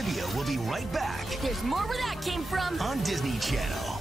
Amphibia will be right back There's more where that came from. on Disney Channel.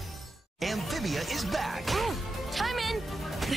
Amphibia is back Ooh, time in.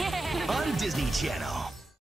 on Disney Channel.